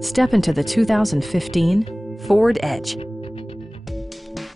Step into the 2015 Ford Edge.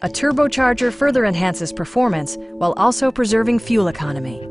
A turbocharger further enhances performance while also preserving fuel economy.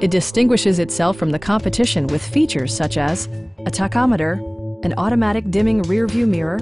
It distinguishes itself from the competition with features such as a tachometer, an automatic dimming rearview mirror,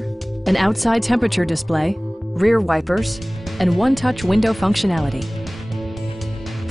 an outside temperature display, rear wipers, and one-touch window functionality.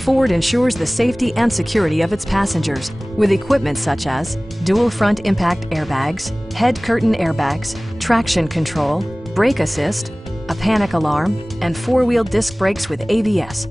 Ford ensures the safety and security of its passengers with equipment such as dual front impact airbags, head curtain airbags, traction control, brake assist, a panic alarm, and four-wheel disc brakes with ABS.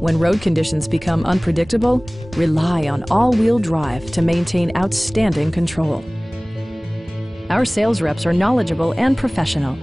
When road conditions become unpredictable, rely on all-wheel drive to maintain outstanding control. Our sales reps are knowledgeable and professional.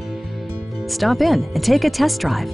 Stop in and take a test drive.